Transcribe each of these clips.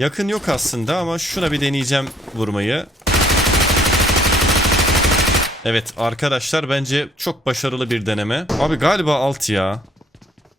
Yakın yok aslında ama şuna bir deneyeceğim vurmayı. Evet arkadaşlar bence çok başarılı bir deneme. Abi galiba alt ya.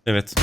Evet.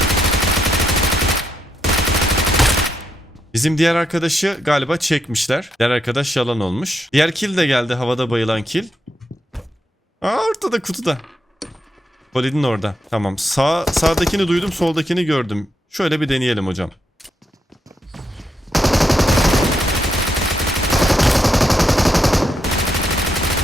Bizim diğer arkadaşı galiba çekmişler. Diğer arkadaş yalan olmuş. Diğer kill de geldi havada bayılan kill. Aa ortada kutuda. Polidin orada. Tamam. Sağ sağdakini duydum, soldakini gördüm. Şöyle bir deneyelim hocam.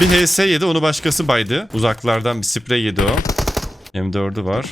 Bir HS yedi onu başkası baydı. Uzaklardan bir sprey yedi o. M4'ü var.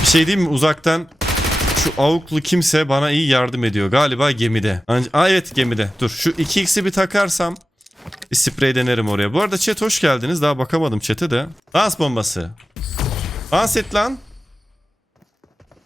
Bir şey diyeyim mi? Uzaktan şu avuklu kimse bana iyi yardım ediyor. Galiba gemide. Anca- Aa evet gemide. Dur şu 2x'i bir takarsam bir sprey denerim oraya. Bu arada chat hoş geldiniz. Daha bakamadım chat'e de. Dans bombası. Dans et lan.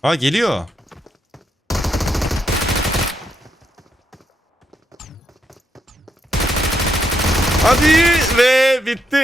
Aa geliyor. Hadi ve bitti.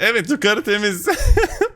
Evet yukarı temiz.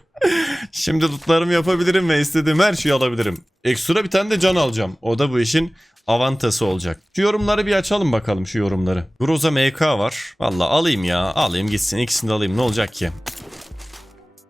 Şimdi lootlarımı yapabilirim ve istediğim her şeyi alabilirim. Ekstra bir tane de can alacağım. O da bu işin avantası olacak. Şu yorumları bir açalım bakalım şu yorumları. Groza MK var. Valla alayım ya. Alayım gitsin. İkisini de alayım. Ne olacak ki?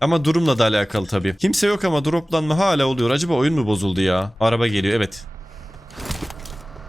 Ama durumla da alakalı tabii. Kimse yok ama droplanma hala oluyor. Acaba oyun mu bozuldu ya? Araba geliyor. Evet.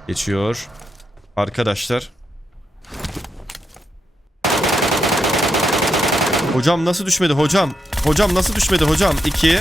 Geçiyor. Arkadaşlar. Hocam nasıl düşmedi hocam? Hocam nasıl düşmedi hocam? 2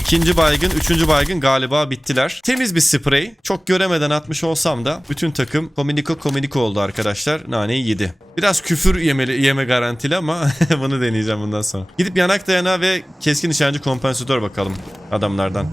İkinci baygın, üçüncü baygın galiba bittiler. Temiz bir sprey. Çok göremeden atmış olsam da bütün takım kominiko kominiko oldu arkadaşlar. Naneyi yedi. Biraz küfür yemeli, yeme garantili ama bunu deneyeceğim bundan sonra. Gidip yanak dayanağı ve keskin nişancı kompansatör bakalım adamlardan.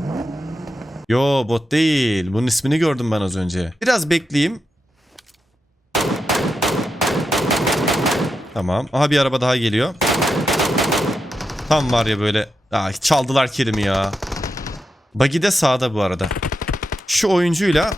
Yo bot değil. Bunun ismini gördüm ben az önce. Biraz bekleyeyim. Tamam. Aha bir araba daha geliyor. Tam var ya böyle. Aa, çaldılar kelimi ya. Buggy de sağda bu arada. Şu oyuncuyla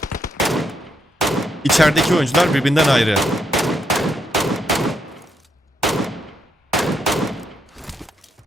içerideki oyuncular birbirinden ayrı.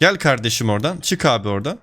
Gel kardeşim oradan. Çık abi oradan.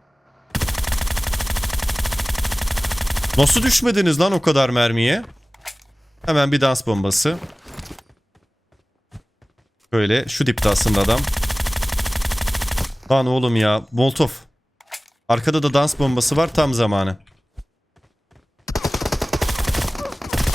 Nasıl düşmediniz lan o kadar mermiye? Hemen bir dans bombası. Böyle şu dipte aslında adam. Lan oğlum ya. Molotov. Arkada da dans bombası var tam zamanı.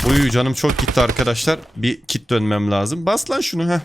Uy canım çok gitti arkadaşlar. Bir kit dönmem lazım. Bas lan şunu heh.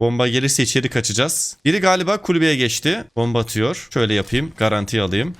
Bomba gelirse içeri kaçacağız. Biri galiba kulübeye geçti. Bomba atıyor. Şöyle yapayım. Garanti alayım.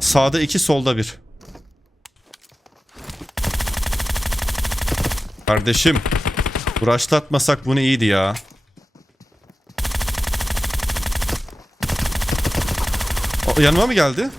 Sağda iki solda bir. Kardeşim. Uğraşlatmasak bunu iyiydi ya. O, yanıma mı geldi?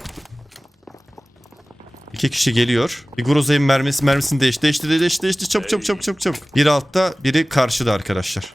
İki kişi geliyor. Bir Groza'nın mermisi mermisini değişti. Değişti değişti değişti. Çabuk çabuk çabuk çabuk çabuk. Biri altta biri karşıda arkadaşlar.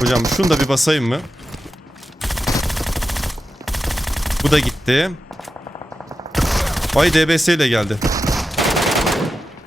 Hocam şunu da bir basayım mı? Bu da gitti. Ay DBS ile geldi.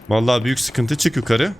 Vallahi büyük sıkıntı. Çık yukarı.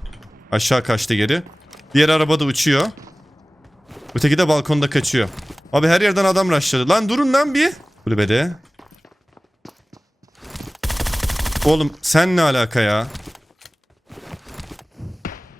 Aşağı kaçtı geri. Diğer araba da uçuyor. Öteki de balkonda kaçıyor. Abi her yerden adam rushladı. Lan durun lan bir. Kulübede. Oğlum sen ne alaka ya?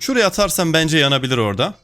Şuraya atarsam bence yanabilir orada.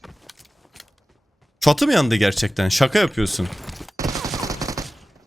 Çatı mı yandı gerçekten? Şaka yapıyorsun.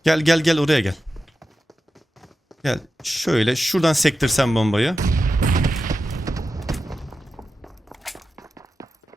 Gel gel gel oraya gel. Gel şöyle şuradan sektirsen bombayı.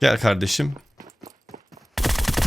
Gel kardeşim.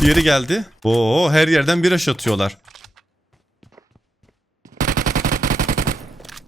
Diğeri geldi. Oo her yerden bir aş atıyorlar.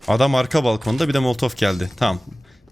Adam arka balkonda bir de molotof geldi. Tamam.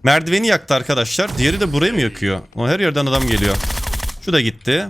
Merdiveni yaktı arkadaşlar. Diğeri de burayı mı yakıyor? O her yerden adam geliyor. Şu da gitti.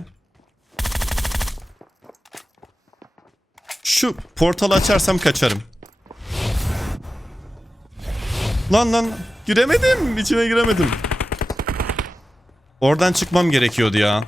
Şu portalı açarsam kaçarım. Lan lan giremedim. İçine giremedim. Oradan çıkmam gerekiyordu ya.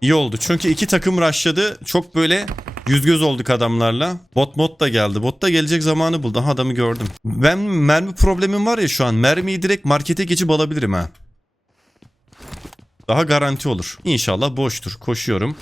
İyi oldu. Çünkü iki takım rushladı. Çok böyle yüz göz olduk adamlarla. Bot mod da geldi. Bot da gelecek zamanı buldu. Aha adamı gördüm. Ben mermi problemim var ya şu an. Mermiyi direkt markete geçip alabilirim ha. Daha garanti olur. İnşallah boştur. Koşuyorum.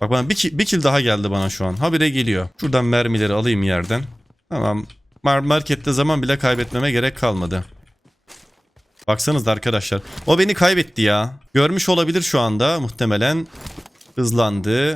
Bak bana bir, ki- bir kill daha geldi bana şu an. Habire geliyor. Şuradan mermileri alayım yerden. Tamam. Mar- markette zaman bile kaybetmeme gerek kalmadı. Baksanıza arkadaşlar. O beni kaybetti ya. Görmüş olabilir şu anda muhtemelen. Hızlandı.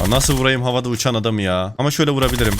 Ya nasıl vurayım havada uçan adamı ya? Ama şöyle vurabilirim.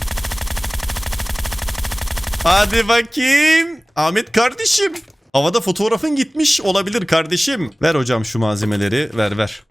Hadi bakayım. Ahmet kardeşim. Havada fotoğrafın gitmiş olabilir kardeşim. Ver hocam şu malzemeleri. Ver ver.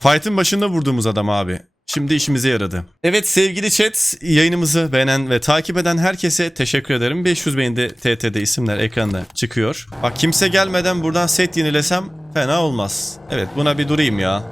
Fight'ın başında vurduğumuz adam abi. Şimdi işimize yaradı. Evet sevgili chat yayınımızı beğenen ve takip eden herkese teşekkür ederim. 500 beğenide TT'de isimler ekranda çıkıyor. Bak kimse gelmeden buradan set yenilesem fena olmaz. Evet buna bir durayım ya.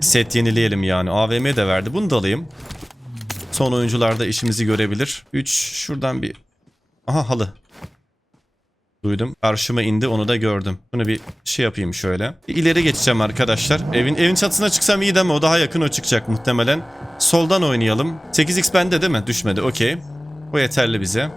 Set yenileyelim yani. AVM de verdi. Bunu da alayım. Son oyuncular da işimizi görebilir. 3 şuradan bir... Aha halı. Duydum. Karşıma indi onu da gördüm. Bunu bir şey yapayım şöyle. Bir ileri geçeceğim arkadaşlar. Evin evin çatısına çıksam iyi ama o daha yakın o çıkacak muhtemelen. Soldan oynayalım. 8x bende değil mi? Düşmedi. Okey. Bu yeterli bize.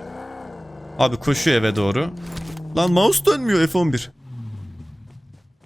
Abi koşuyor eve doğru. Lan mouse dönmüyor F11.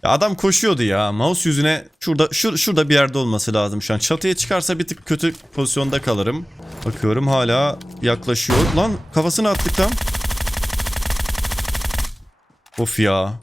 Ya adam koşuyordu ya. Mouse yüzüne şurada şur, şurada bir yerde olması lazım şu an. Çatıya çıkarsa bir tık kötü pozisyonda kalırım. Bakıyorum hala yaklaşıyor. Lan kafasını attık tam. Of ya.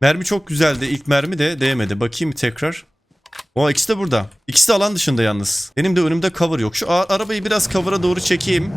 Mermi çok güzeldi. İlk mermi de değmedi. Bakayım tekrar. O ikisi de burada. İkisi de alan dışında yalnız. Benim de önümde cover yok. Şu arabayı biraz cover'a doğru çekeyim.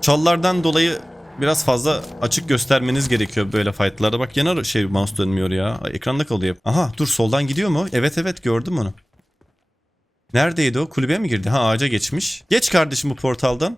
Çallardan dolayı biraz fazla açık göstermeniz gerekiyor böyle fightlarda. Bak yana şey mouse dönmüyor ya. Ekranda kalıyor. Aha dur soldan gidiyor mu? Evet evet gördüm onu. Neredeydi o? Kulübeye mi girdi? Ha ağaca geçmiş. Geç kardeşim bu portaldan.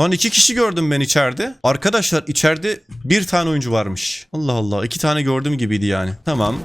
Lan iki kişi gördüm ben içeride. Arkadaşlar içeride bir tane oyuncu varmış. Allah Allah iki tane gördüm gibiydi yani. Tamam.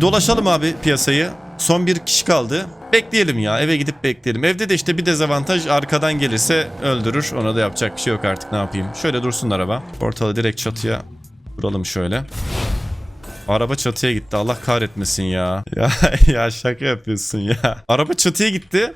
Dolaşalım abi piyasayı. Son bir kişi kaldı. Bekleyelim ya eve gidip bekleyelim. Evde de işte bir dezavantaj arkadan gelirse öldürür. Ona da yapacak bir şey yok artık ne yapayım. Şöyle dursun araba. Portalı direkt çatıya kuralım şöyle. Araba çatıya gitti. Allah kahretmesin ya. Ya ya şaka yapıyorsun ya. Araba çatıya gitti.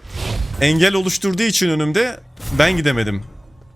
Engel oluşturduğu için önümde ben gidemedim.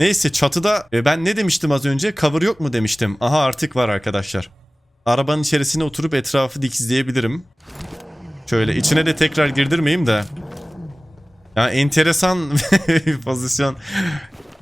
Neyse çatıda e, ben ne demiştim az önce? Cover yok mu demiştim. Aha artık var arkadaşlar. Arabanın içerisine oturup etrafı dikizleyebilirim. Şöyle içine de tekrar girdirmeyeyim de. Ya enteresan pozisyon.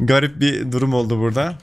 Garip bir durum oldu burada.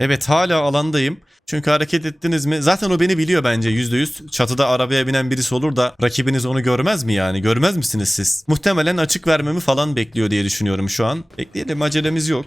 Evet hala alandayım. Çünkü hareket ettiniz mi? Zaten o beni biliyor bence %100. Çatıda arabaya binen birisi olur da rakibiniz onu görmez mi yani? Görmez misiniz siz? Muhtemelen açık vermemi falan bekliyor diye düşünüyorum şu an. Bekleyelim acelemiz yok.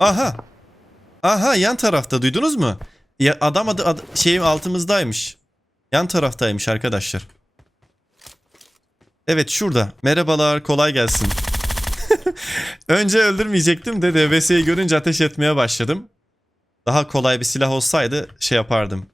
Aha. Aha yan tarafta duydunuz mu? Ya adam adı, adı şeyim altımızdaymış. Yan taraftaymış arkadaşlar. Evet şurada. Merhabalar kolay gelsin. Önce öldürmeyecektim de DBS'yi görünce ateş etmeye başladım. Daha kolay bir silah olsaydı şey yapardım.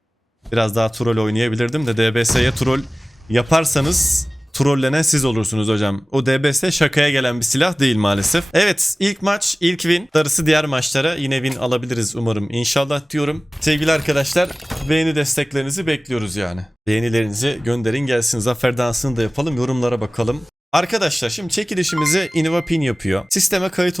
Biraz daha troll oynayabilirdim de DBS'ye troll yaparsanız trollenen siz olursunuz hocam. O DBS şakaya gelen bir silah değil maalesef. Evet ilk maç ilk win. Darısı diğer maçlara yine win alabiliriz umarım. İnşallah diyorum. Sevgili arkadaşlar beğeni desteklerinizi bekliyoruz yani. Beğenilerinizi gönderin gelsin. Zafer dansını da yapalım. Yorumlara bakalım. Arkadaşlar şimdi çekilişimizi Innovapin yapıyor. Sisteme kayıt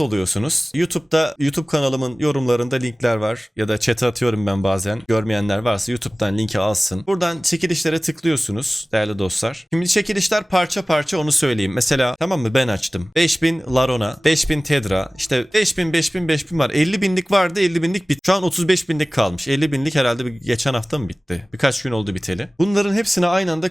oluyorsunuz. YouTube'da YouTube kanalımın yorumlarında linkler var. Ya da chat'e atıyorum ben bazen. Görmeyenler varsa YouTube'dan linki alsın. Buradan çekilişlere tıklıyorsunuz değerli dostlar. Şimdi çekilişler parça parça onu söyleyeyim. Mesela tamam mı ben açtım. 5000 Larona, 5000 Tedra, işte 5000 5000 5000 var. 50 binlik vardı 50 binlik bitti. Şu an 35 binlik kalmış. 50 binlik herhalde bir, geçen hafta mı bitti? Birkaç gün oldu biteli. Bunların hepsine aynı anda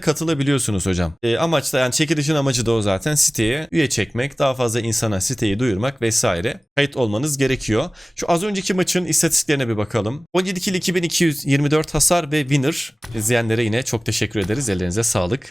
katılabiliyorsunuz hocam. E, amaç da yani çekilişin amacı da o zaten siteye üye çekmek, daha fazla insana siteyi duyurmak vesaire. Kayıt olmanız gerekiyor. Şu az önceki maçın istatistiklerine bir bakalım. 17 kill 2224 hasar ve winner. İzleyenlere yine çok teşekkür ederiz. Ellerinize sağlık.